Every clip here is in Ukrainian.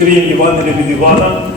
Відкриємо Євангелія від Івана.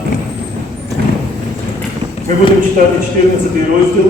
Ми будемо читати 14 розділ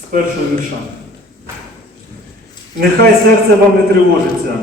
з першого вірша. Нехай серце вам не тривожиться.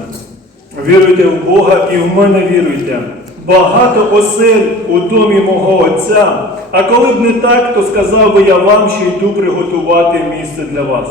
Віруйте в Бога і в мене віруйте. Багато осель у домі мого Отця. А коли б не так, то сказав би я вам, що йду приготувати місце для вас.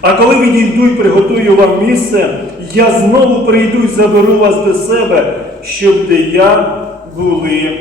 А коли відійду і приготую вам місце, я знову прийду і заберу вас до себе, щоб де я були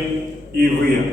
і ви.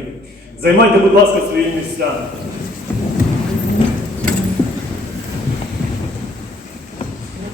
Займайте, будь ласка, свої місця.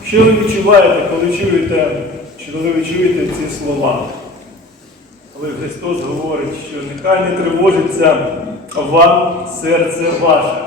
Що ви відчуваєте, коли чуєте, коли ви чуєте ці слова? Коли Христос говорить, що нехай не тривожиться вам серце ваше.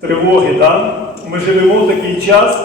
Тривоги, так? Ми живемо в такий час,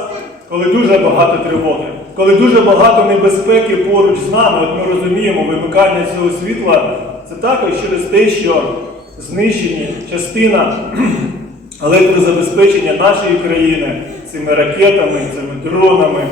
коли дуже багато тривоги, коли дуже багато небезпеки поруч з нами. От ми розуміємо, вимикання цього світла це також через те, що знищені частина електрозабезпечення нашої країни цими ракетами, цими дронами,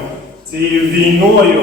цією війною.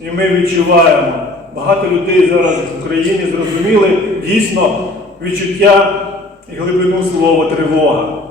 І ми відчуваємо, багато людей зараз в Україні зрозуміли дійсно відчуття і глибину слова тривога.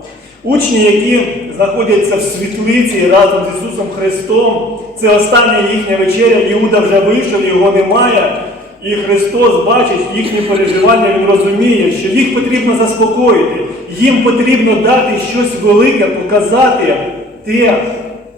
Учні, які знаходяться в світлиці разом з Ісусом Христом, це остання їхня вечеря, Іуда вже вийшов, його немає. І Христос бачить їхні переживання, Він розуміє, що їх потрібно заспокоїти, їм потрібно дати щось велике, показати те,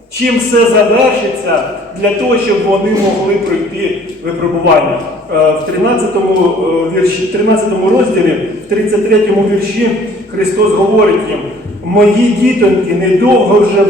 чим все завершиться, для того, щоб вони могли пройти випробування. Е, В 13 вірші, в 13 розділі, в 33 вірші Христос говорить їм, мої дітоньки, недовго вже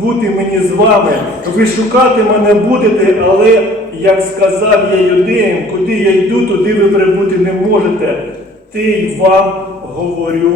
бути мені з вами. Ви шукати мене будете, але, як сказав я юдеям, куди я йду, туди ви прибути не можете. Ти й вам говорю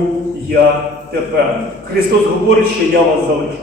я тепер. Христос говорить, що я вас залишу.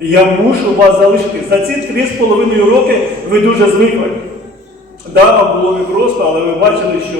Я мушу вас залишити. За ці три з половиною роки ви дуже звикли. Да, вам було непросто, але ви бачили, що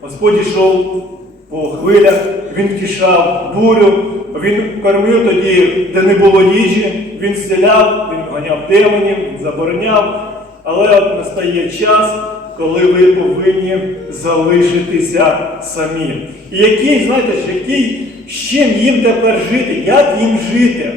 Господь йшов по хвилях, він втішав бурю, він кормив тоді, де не було їжі, він зціляв, він ганяв демонів, забороняв. Але от настає час, коли ви повинні залишитися самі. І який, знаєте, який, з чим їм тепер жити, як їм жити?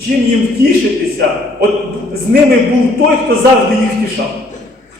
Чим їм втішитися? От з ними був той, хто завжди їх втішав,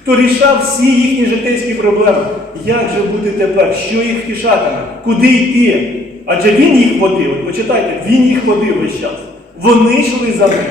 хто рішав всі їхні житейські проблеми. Як же бути тепер? Що їх втішатиме? Куди йти? Адже він їх водив. Почитайте, він їх водив весь час. Вони йшли за ним.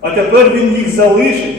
А тепер він їх залишить.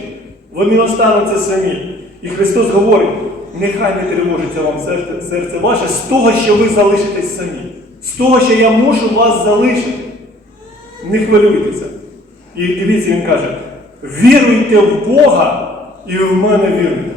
Вони остануться самі. І Христос говорить: нехай не тривожиться вам серце, серце ваше з того, що ви залишитесь самі, з того, що я мушу вас залишити. Не хвилюйтеся. І дивіться, він каже: віруйте в Бога і в мене віруйте.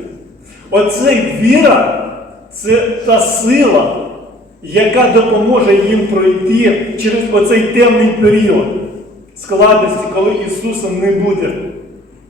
Оцей віра це та сила, яка допоможе їм пройти через оцей темний період складності, коли Ісуса не буде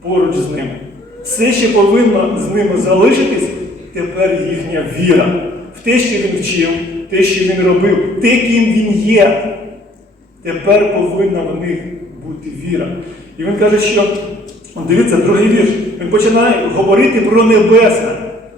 поруч з ними. Все, що повинно з ними залишитись, тепер їхня віра в те, що він вчив, те, що він робив, те, ким він є. Тепер повинна в них бути віра. І він каже, що дивіться, другий вірш. Він починає говорити про небесне.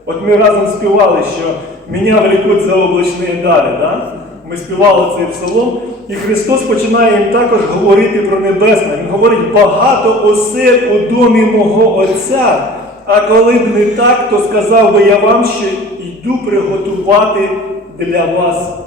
От ми разом співали, що мене влекуть за облачні далі. Да? Ми співали цей псалом, і Христос починає їм також говорити про небесне. Він говорить, багато осель у домі мого Отця. А коли б не так, то сказав би я вам, що йду приготувати для вас,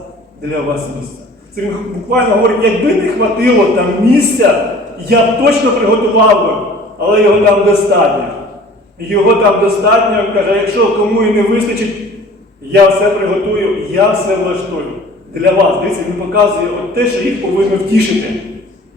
для вас місце. Це він буквально говорить, якби не хватило там місця, я б точно приготував би, але його там достатньо. Його там достатньо, каже, якщо кому і не вистачить, я все приготую, я все влаштую для вас. Дивіться, він показує от те, що їх повинно втішити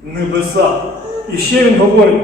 небеса. І ще він говорить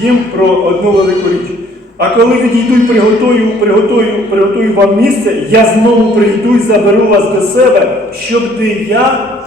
їм про одну велику річ. А коли відійду і приготую, приготую, приготую вам місце, я знову прийду і заберу вас до себе, щоб де я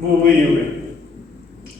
були і.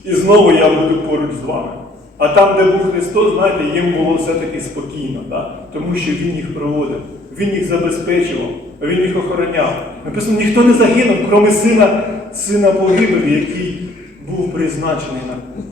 І знову я буду поруч з вами. А там, де був Христос, знаєте, їм було все-таки спокійно, да? тому що Він їх проводив, Він їх забезпечував, Він їх охороняв. Написано, ніхто не загинув, крім сина, сина погибелі, який був призначений на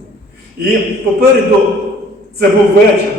І попереду це був вечір.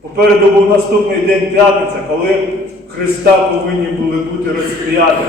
Попереду був наступний день п'ятниця, коли Христа повинні були бути розп'яті,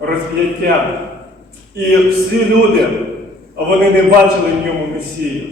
розп'яття. І всі люди, вони не бачили в ньому Месію.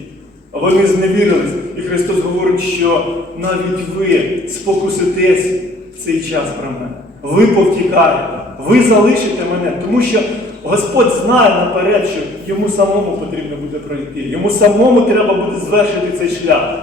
Вони зневірились. І Христос говорить, що навіть ви спокуситесь в цей час про мене. Ви повтікаєте, ви залишите мене, тому що Господь знає наперед, що йому самому потрібно буде пройти. Йому самому треба буде звершити цей шлях.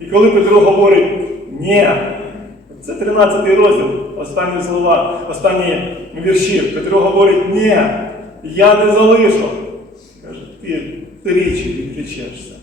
І коли Петро говорить, ні, це 13 розділ, останні слова, останні вірші. Петро говорить, ні, я не залишу. Каже, ти тричі відречешся.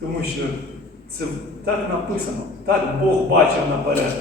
Тому що це так написано, так Бог бачив наперед.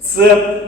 Це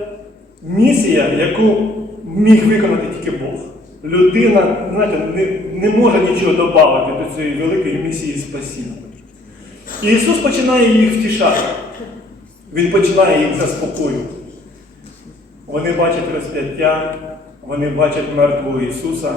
місія, яку міг виконати тільки Бог. Людина, знаєте, не, не може нічого додати до цієї великої місії спасіння. І Ісус починає їх втішати. Він починає їх заспокоювати. Вони бачать розп'яття, вони бачать мертвого Ісуса,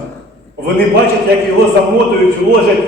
вони бачать, як його замотують, ложать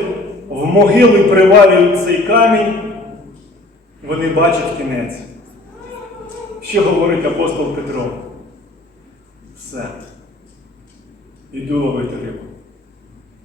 в могилу привалюють цей камінь. Вони бачать кінець. Що говорить апостол Петро? Все. Іду ловити рибу.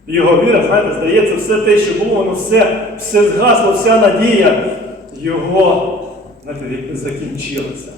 Його віра, знаєте, здається, все те, що було, воно все, все згасло, вся надія його знаєте, закінчилася.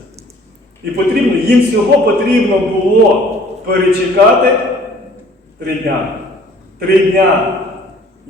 І потрібно, їм всього потрібно було перечекати три дня. Три дня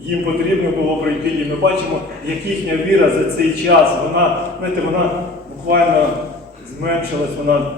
їм потрібно було пройти. І ми бачимо, як їхня віра за цей час, вона, знаєте, вона буквально зменшилась, вона,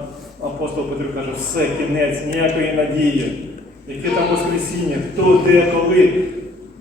апостол Петро каже, все, кінець, ніякої надії. Яке там Воскресіння, хто, де, коли.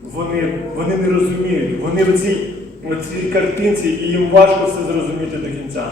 Вони, вони не розуміють. Вони в цій, в цій картинці, і їм важко все зрозуміти до кінця.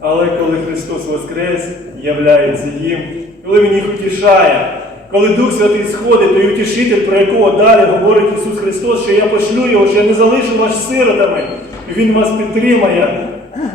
Але коли Христос Воскрес, являється їм, коли Він їх утішає, коли Дух Святий сходить, той утішитель, про якого далі говорить Ісус Христос, що я пошлю його, що я не залишу вас сиротами, і Він вас підтримає,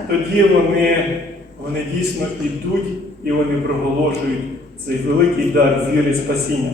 тоді вони, вони дійсно йдуть і вони проголошують цей великий дар віри і спасіння.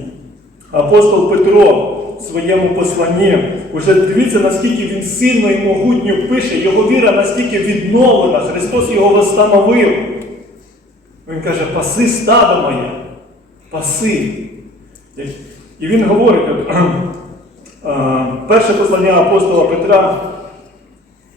Апостол Петро в своєму посланні, уже дивіться, наскільки він сильно і могутньо пише, його віра настільки відновлена, Христос його встановив. Він каже, паси стадо моє, паси. І він говорить, перше послання апостола Петра,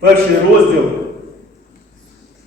перший розділ,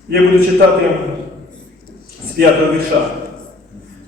я буду читати з п'ятого вірша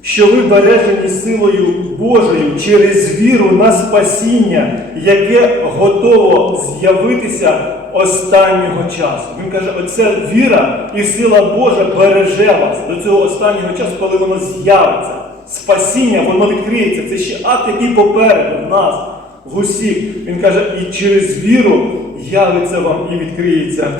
що ви бережені силою Божою через віру на спасіння, яке готово з'явитися останнього часу. Він каже, оця віра і сила Божа береже вас до цього останнього часу, коли воно з'явиться. Спасіння, воно відкриється. Це ще акт, який попереду в нас, в усіх. Він каже, і через віру явиться вам і відкриється,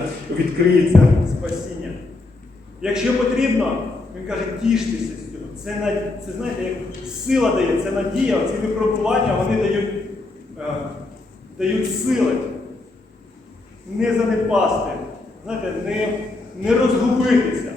відкриється спасіння. Якщо потрібно, він каже, тіштеся з цього. Це, це знаєте, як сила дає, це надія, ці випробування вони дають, е, дають сили. Не занепасти, знаєте, не, не розгубитися,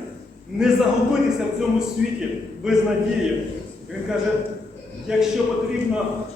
не загубитися в цьому світі без надії. Він каже, якщо потрібно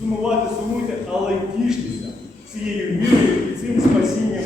сумувати, сумуйте, але тіштеся цією вірою і цим спасінням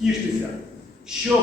тіштеся, щоб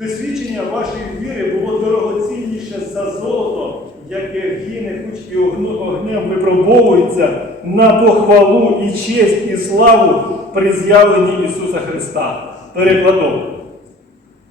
досвідчення вашої віри було дорогоцінніше за золото, яке гине хоч і огнем випробовується на похвалу і честь і славу при з'явленні Ісуса Христа. Перекладом.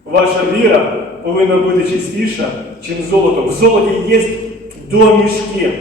Ваша віра повинна бути чистіша, чим золото. В золоті є домішки.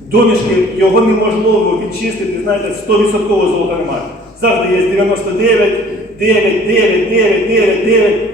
Домішки його неможливо відчистити, знаєте, 100% золота немає. Завжди є 99, 9, 9, 9, 9, 9,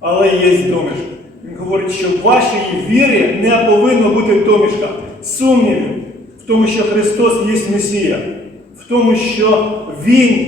але є домішки. Він говорить, що в вашій вірі не повинно бути домішка. Сумнівів в тому, що Христос є Месія, в тому, що Він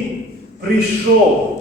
прийшов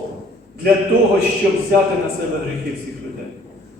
для того, щоб взяти на себе гріхи всіх людей,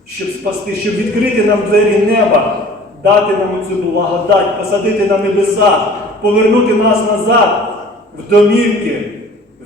щоб спасти, щоб відкрити нам двері неба, дати нам цю благодать, посадити на небеса, повернути нас назад в домівки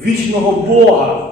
вічного Бога.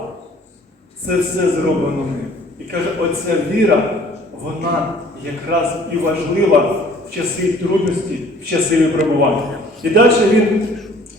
Це все зроблено ним. І каже, оця віра, вона якраз і важлива в часи трудності, в часи випробування. І далі він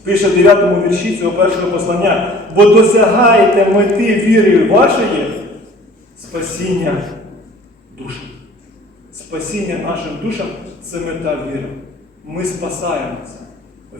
пише в 9 вірші цього першого послання, бо досягаєте мети віри вашої спасіння душам. Спасіння нашим душам це мета віри. Ми спасаємося,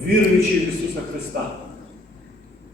віруючи в Ісуса Христа.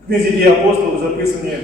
В книзі дії апостолів записані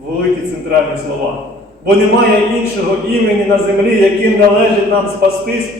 великі центральні слова. Бо немає іншого імені на землі, яким належить нам спастись,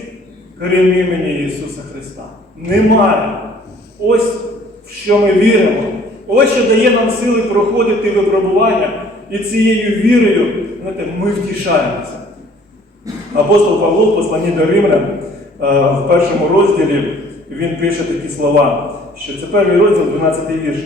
крім імені Ісуса Христа. Немає. Ось в що ми віримо. Ось що дає нам сили проходити випробування. І цією вірою знаєте, ми втішаємося. Апостол Павло в посланні до Римлян е, в першому розділі він пише такі слова, що це перший розділ, 12 вірш.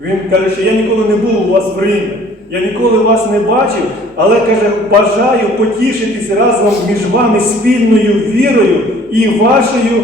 Він каже, що я ніколи не був у вас в Римі, я ніколи вас не бачив, але каже, бажаю потішитись разом між вами спільною вірою і вашою,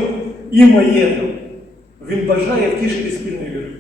і моєю. Він бажає втішитись спільною вірою.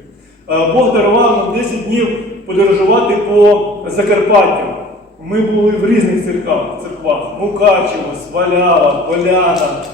Е, Бог дарував нам 10 днів подорожувати по Закарпаттю. Ми були в різних церквах, церквах Мукачево, Свалява, Поляна.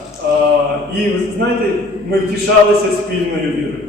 І знаєте, ми втішалися спільною вірою.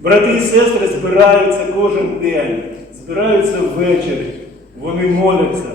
Брати і сестри збираються кожен день, збираються ввечері. Вони моляться,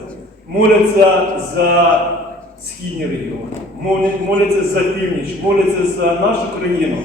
моляться за східні регіони, моляться за північ, моляться за нашу країну,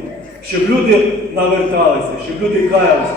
щоб люди наверталися, щоб люди каялися,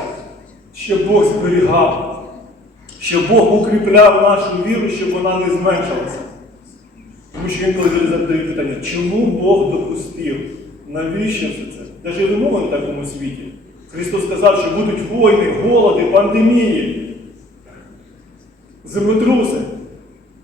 щоб Бог зберігав щоб Бог укріпляв нашу віру, щоб вона не зменшилася. Тому що інколи люди задають питання, чому Бог допустив? Навіщо все це? Та живемо ми в такому світі. Христос сказав, що будуть війни, голоди, пандемії, землетруси.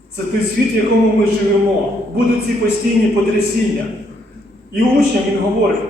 Це той світ, в якому ми живемо. Будуть ці постійні потрясіння. І учням він говорить,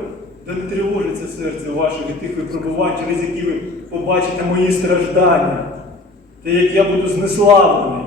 да не тривожиться серце ваше від тих випробувань, через які ви побачите мої страждання. Те, як я буду знеславлений,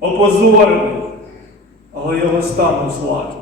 опозорений, але я вас стану у славі.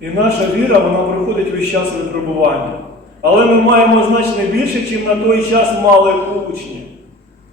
І наша віра, вона проходить весь час випробування. Але ми маємо значно більше, ніж на той час мали учні.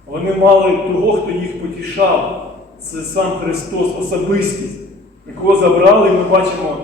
Вони мали того, хто їх потішав. Це сам Христос, особистість, якого забрали, і ми бачимо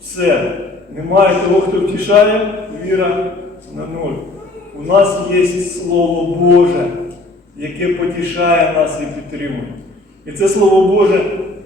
все. Немає того, хто втішає, віра на нуль. У нас є Слово Боже яке потішає нас і підтримує. І це Слово Боже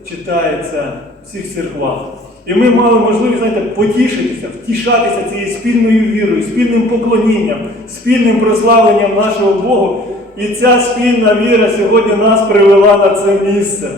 читається в всіх церквах. І ми мали можливість, знаєте, потішитися, втішатися цією спільною вірою, спільним поклонінням, спільним прославленням нашого Богу. І ця спільна віра сьогодні нас привела на це місце.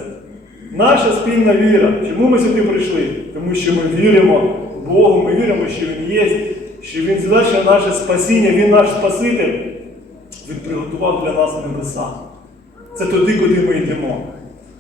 Наша спільна віра. Чому ми сюди прийшли? Тому що ми віримо в Богу, ми віримо, що Він є, що Він звершує наше спасіння, Він наш Спаситель. Він приготував для нас небеса. Це туди, куди ми йдемо.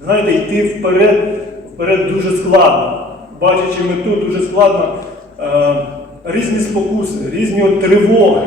Знаєте, йти вперед, вперед дуже складно. Бачачи мету, дуже складно е, різні спокуси, різні от тривоги,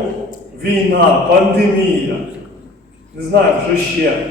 війна, пандемія. Не знаю, що ще.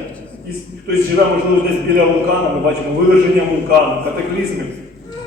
Хтось живе, можливо, десь біля вулкана, ми бачимо виверження вулкану, катаклізми.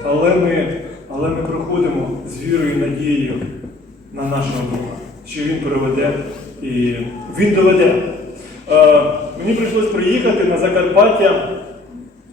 Але ми, але ми проходимо з вірою і надією на нашого Бога, що Він проведе і Він доведе. Е, мені прийшлось приїхати на Закарпаття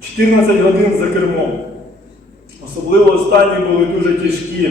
14 годин за кермом. Особливо останні були дуже тяжкі,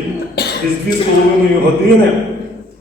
десь 2,5 години.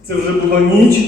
Це вже була ніч.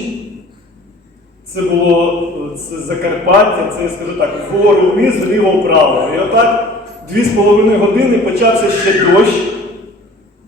Це було це Закарпаття, це скажу так, вгору вниз, вліво вправо. І отак 2,5 години почався ще дощ,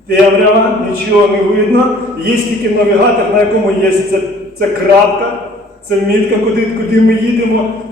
темрява, нічого не видно. Є тільки навігатор, на якому є ця, ця крапка, це мітка, куди, куди ми їдемо.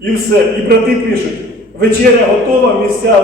І все. І брати пишуть, вечеря готова, місця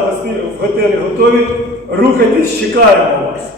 в готелі готові, рухайтесь, чекаємо вас.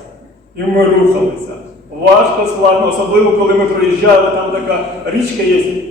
І ми рухалися. Важко, складно, особливо коли ми проїжджали, там така річка є.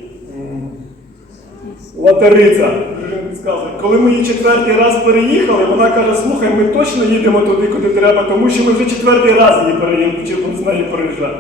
Латериця. Коли ми її четвертий раз переїхали, вона каже, слухай, ми точно їдемо туди, куди треба, тому що ми вже четвертий раз її переїхали, чи з нею переїжджали.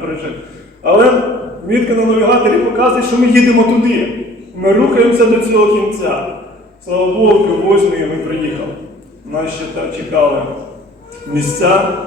Але мітка на навігаторі показує, що ми їдемо туди. Ми рухаємося до цього кінця. Слава Богу, восьмої ми приїхали. Нас ще так чекали місця,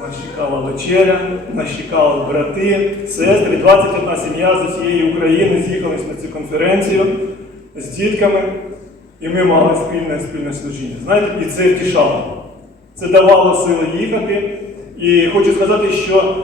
нас чекала вечеря, нас чекали брати, сестри, 21 сім'я з усієї України з'їхались на цю конференцію з дітками, і ми мали спільне спільне служіння. Знаєте, і це втішало. Це давало сили їхати. І хочу сказати, що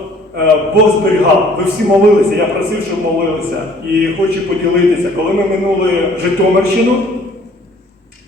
Бог зберігав. Ви всі молилися, я просив, щоб молилися. І хочу поділитися, коли ми минули Житомирщину,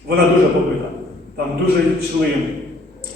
вона дуже побита. Там дуже йшли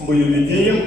бойові дії.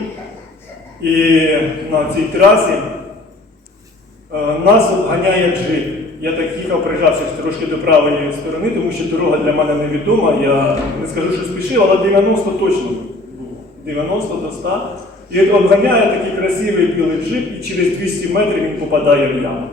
І на цій трасі е, нас обганяє джип. Я так їхав, прижавшись трошки до правої сторони, тому що дорога для мене невідома. Я не скажу, що спішив, але 90 точно було. 90 до 100. І от обганяє такий красивий білий джип, і через 200 метрів він попадає в яму.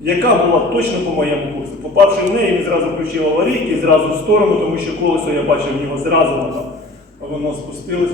Яка була точно по моєму курсу. Попавши в неї, він зразу включив аварійки і зразу в сторону, тому що колесо я бачив в нього зразу воно, воно спустилось.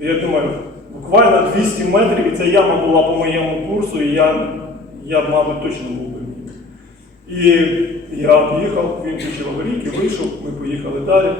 І я думаю, буквально 200 метрів, і ця яма була по моєму курсу, і я, я мабуть, точно був би. І я об'їхав, він включив аварійки, вийшов, ми поїхали далі.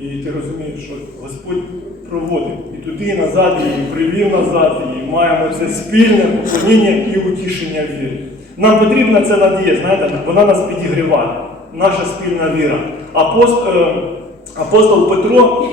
І ти розумієш, що Господь проводить і туди, і назад, і привів назад, і маємо це спільне поклоніння і утішення вірі. Нам потрібна ця надія, знаєте, вона нас підігріває, наша спільна віра. Апост, е, апостол Петро,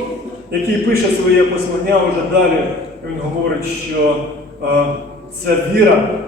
який пише своє послання вже далі, він говорить, що е, ця віра,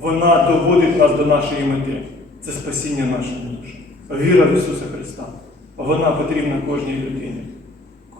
вона доводить нас до нашої мети. Це спасіння нашої душі. Віра в Ісуса Христа. Вона потрібна кожній людині.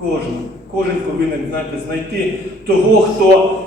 Кожен. Кожен повинен знаєте, знайти того, хто,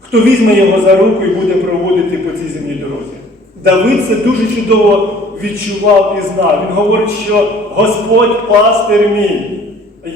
хто візьме його за руку і буде проводити по цій земній дорозі. Давид це дуже чудово відчував і знав. Він говорить, що Господь пастир мій.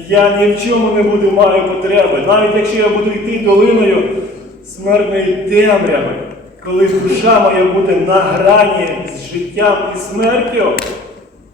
Я ні в чому не буду маю потреби. Навіть якщо я буду йти долиною смертної темряви, коли душа моя буде на грані з життям і смертю,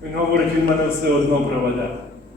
він говорить, він мене все одно проведе.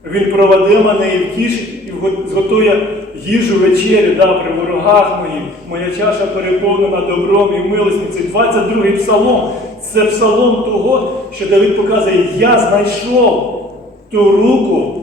Він проведе мене і втішить, і зготує їжу вечерю да, при ворогах моїх. Моя чаша переповнена добром і милостю. Це 22-й псалом. Це псалом того, що Давид показує, я знайшов ту руку,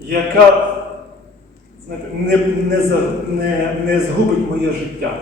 яка знаєте, не, не, не, не згубить моє життя,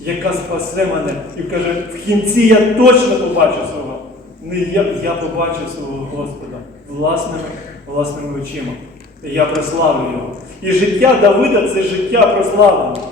яка спасе мене. І каже, в кінці я точно побачу. Не я, я побачив свого Господа власними, власними очима. Я прославлю його. І життя Давида це життя прославлення,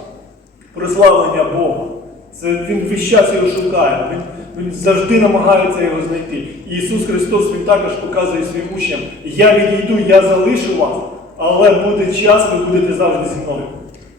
прославлення Бога. Це він весь час його шукає. Він, він завжди намагається його знайти. І Ісус Христос Він також показує своїм учням: я відійду, я залишу вас, але буде час, ви будете завжди зі мною.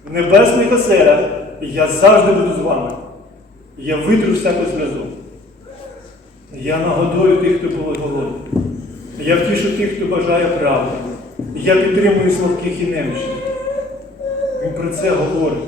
В небесних оселях я завжди буду з вами. Я витру всяку сльозу. Я нагодую тих, хто були голодні. Я втішу тих, хто бажає правди. Я підтримую слабких і немічних. Він про це говорить.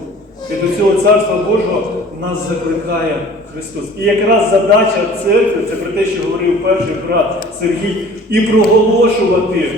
І до цього царства Божого нас закликає Христос. І якраз задача церкви це про те, що говорив перший брат Сергій, і проголошувати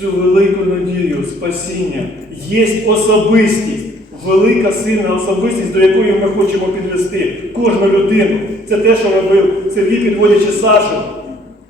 цю велику надію, спасіння. Є особистість, велика сильна особистість, до якої ми хочемо підвести кожну людину. Це те, що робив Сергій, підводячи Сашу,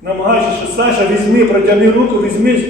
намагаючись, Саша, візьми, протягни руку, візьми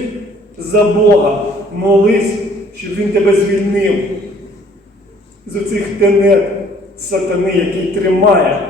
за Бога, молись, щоб він тебе звільнив з оцих тенет сатани, який тримає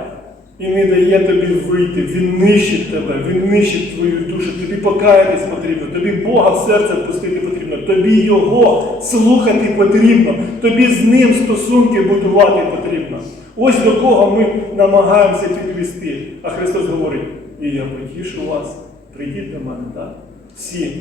і не дає тобі вийти. Він нищить тебе, він нищить твою душу. Тобі покаятись потрібно, тобі Бога в серце впустити тобі Його слухати потрібно, тобі з ним стосунки будувати потрібно. Ось до кого ми намагаємося підвести. А Христос говорить, і я потішу вас, прийдіть до мене, так? Всі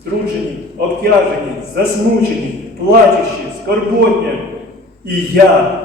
струджені, обтяжені, засмучені, плачущі, скорботні. І я,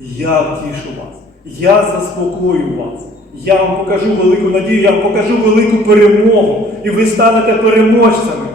я втішу вас, я заспокою вас. Я вам покажу велику надію, я вам покажу велику перемогу, і ви станете переможцями.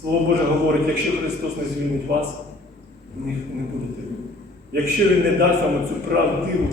Слово Боже говорить, якщо Христос не звільнить вас, не, не будете ви. Якщо Він не дасть вам цю правдиву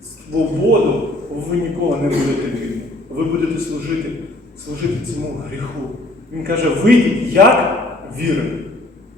свободу, ви ніколи не будете вільні. Ви будете служити, служити цьому гріху. Він каже, вийдіть як вірили.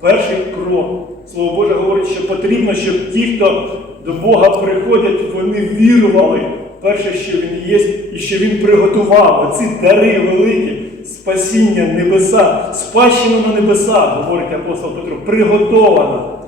Перший крок. Слово Боже говорить, що потрібно, щоб ті, хто до Бога приходять, вони вірували. Перше, що Він є, і що Він приготував оці дари великі, спасіння небеса, спадщину на небесах, говорить апостол Петро, приготована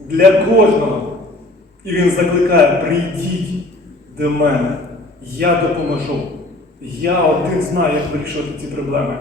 для кожного. І він закликає: прийдіть до мене, я допоможу. Я один знаю, як вирішувати ці проблеми.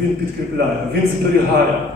Він підкріпляє, він зберігає.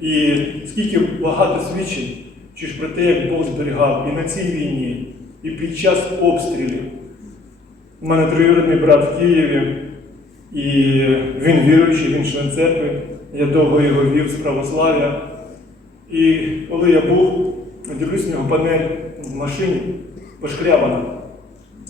І скільки багато свідчень чи ж про те, як Бог зберігав і на цій війні, і під час обстрілів. У мене троюрідний брат в Києві, і він віруючий, він член церкви. Я довго його вів з православ'я. І коли я був, дивлюсь, у нього панель в машині пошкрябана.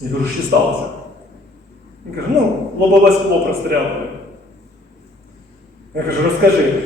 Я кажу, що сталося? Він каже, ну, лобове скло прострялили. Я кажу, розкажи.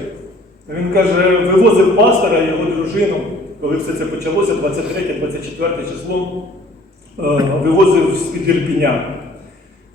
Він каже, вивозив пастора і його дружину, коли все це почалося, 23-24 число, е, вивозив з-під Ірпіня.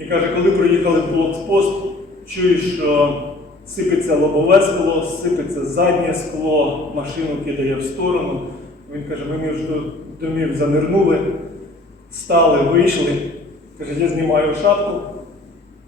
І каже, коли приїхали в блокпост, чуєш, що сипеться лобове скло, сипеться заднє скло, машину кидає в сторону. Він каже, ми між домів занирнули, стали, вийшли. Каже, я знімаю шапку,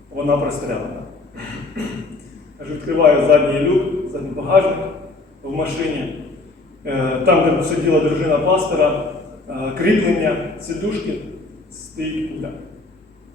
вона прострелена. Каже, відкриваю задній люк, задній багажник в машині. Е, Там, де сиділа дружина пастора, е, кріплення, сидушки, стоїть пуля.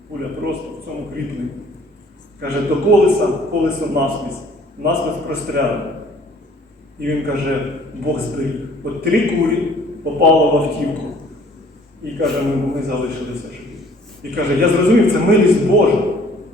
Пуля просто в цьому кріпленні. Каже, до колеса, колесо насмісь, насмісь прострелено. І він каже, Бог зберіг. От три кулі попало в автівку. І каже, ми, ми залишилися живі. І каже, я зрозумів, це милість Божа.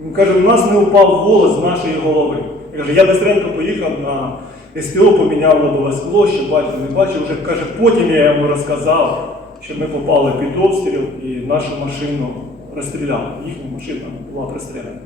Він каже, у нас не упав волос з нашої голови. І каже, я бистренько поїхав на СТО, поміняв лобове скло, що батько не бачив. Вже каже, потім я йому розказав, що ми попали під обстріл і нашу машину розстріляли. Їхня машина була простріляна.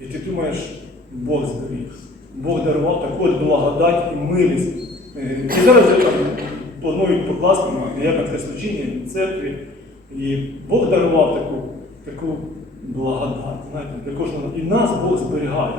І ти думаєш, Бог зберіг. Бог дарував таку благодать і милість. Е, І зараз планують покласти на якось церкві. І Бог дарував таку, таку благодать. Знаєте, для кожного. І нас Бог зберігає.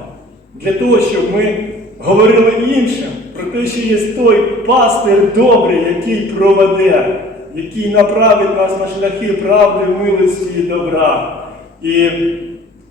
Для того, щоб ми говорили іншим про те, що є той пастир добрий, який проведе, який направить нас на шляхи правди, милості і добра. І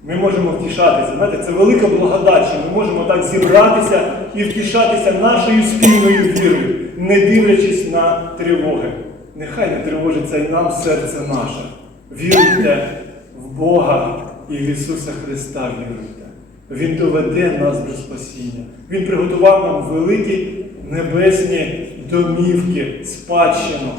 ми можемо втішатися. Знаєте, це велика благодать, що ми можемо так зібратися і втішатися нашою спільною вірою, не дивлячись на тривоги. Нехай не тривожиться і нам серце наше. Віруйте в Бога і в Ісуса Христа віруйте. Він доведе нас до спасіння. Він приготував нам великі небесні домівки, спадщину.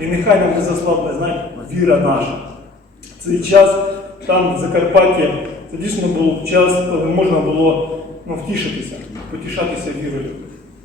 І нехай нам не заслабне знаєте, віра наша. Цей час там в Закарпатті, це дійсно був час, коли можна було ну, втішитися, потішатися вірою,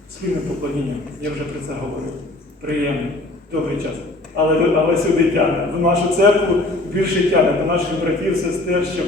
спільним поклонінням. Я вже про це говорив. Приємний, добрий час. Але, але сюди тягне. В нашу церкву більше тягне, до наших братів, сестер, щоб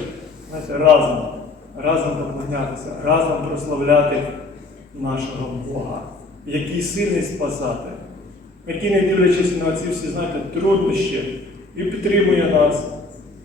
знаєте, разом, разом поклонятися, разом прославляти нашого Бога, який сильний спасати, який, не дивлячись на ці всі, знаєте, труднощі, і підтримує нас,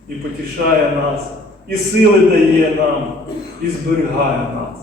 і потішає нас, і сили дає нам, і зберігає нас.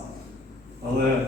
Але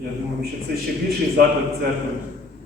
я думаю, що це ще більший заклик церкви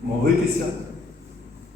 молитися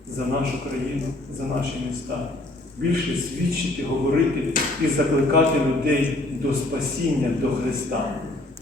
за нашу країну, за наші міста, більше свідчити, говорити і закликати людей до спасіння, до Христа,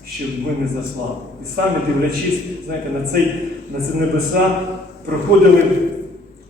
щоб ми не заслали. І самі дивлячись, знаєте, на цей, на ці небеса, проходили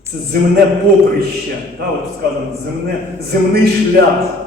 це земне поприще, та, от сказано, земне, земний шлях,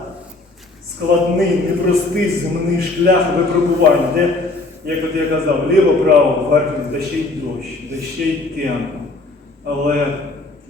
складний, непростий земний шлях випробувань, де, як от я казав, ліво-право, вверх, де ще й дощ, де ще й темно. Але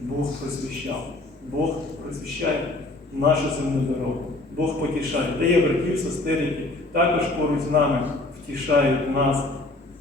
Бог просвіщав, Бог просвіщає нашу земну дорогу. Бог потішає. Дає братів, сестер, які також поруч з нами втішають нас,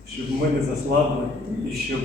щоб ми не заслабли і щоб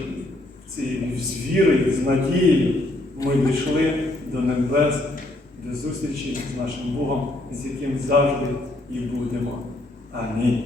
ці- з вірою, з надією ми дійшли до небес, до зустрічі з нашим Богом, з яким завжди і будемо. Амінь.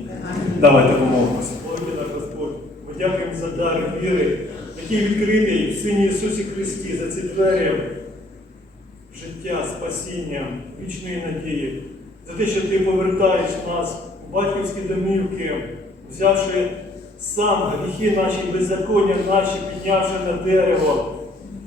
Давайте помолимося. Боже наш Господь, ми дякуємо за дар віри, який відкритий в Сині Ісусі Христі, за ці двері життя, спасіння, вічної надії, за те, що Ти повертаєш нас у батьківські домівки, взявши сам гріхи наші, беззаконня наші, піднявши на дерево,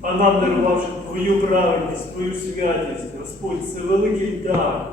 а нам дарувавши Твою праведність, Твою святість. Господь, це великий дар.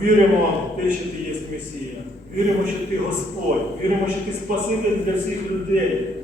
Віримо в те, що Ти є Месія. Віримо, що Ти Господь. Віримо, що Ти Спаситель для всіх людей.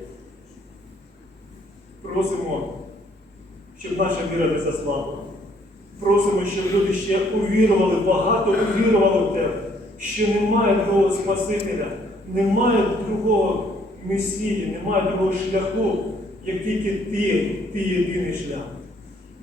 Просимо, щоб наша віра не заслабла. Просимо, щоб люди ще увірували, багато увірували в тебе, що немає другого Спасителя, немає другого Месії, немає другого шляху, як тільки ти, ти єдиний шлях.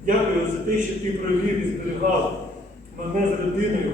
Дякую за те, що ти провів і зберігав мене з родиною,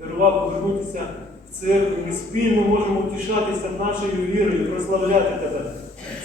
дарував повернутися в церкви, ми спільно можемо втішатися нашою вірою, прославляти тебе.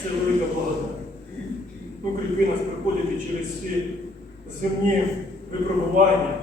Це велика благодать. Укріпи нас проходити через всі земні випробування,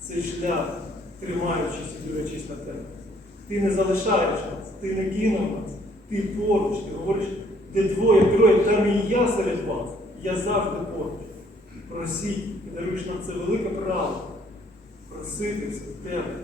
цей шлях, тримаючись і дивлячись на тебе. Ти не залишаєш нас, ти не кинув нас, ти поруч, ти говориш, де двоє, троє, там і я серед вас. Я завжди поруч. Просіть і даруєш нам це велике право. Просити в тебе.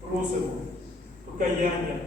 Просимо покаяння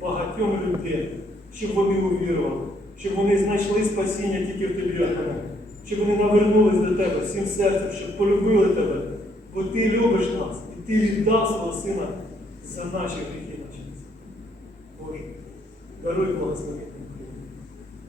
багатьом людей, щоб вони увірували, щоб вони знайшли спасіння тільки в тобі щоб вони навернулись до тебе всім серцем, щоб полюбили тебе, бо ти любиш нас, і ти віддав свого сина за наші гріхи. Боже, даруй благословення Україні.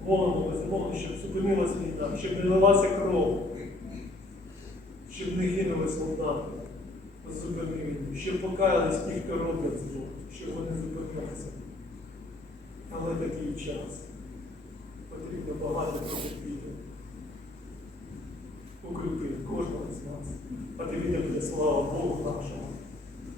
Молимо безумовно, щоб зупинилась війна, щоб не лилася кров, щоб не гинули солдати. Зупини війну, щоб покаялись ті, хто роблять зло, щоб вони зупинилися. Але такий час потрібно багато потерпіти. Укріпи кожного з нас. А тобі буде слава Богу нашому.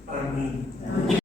Амінь.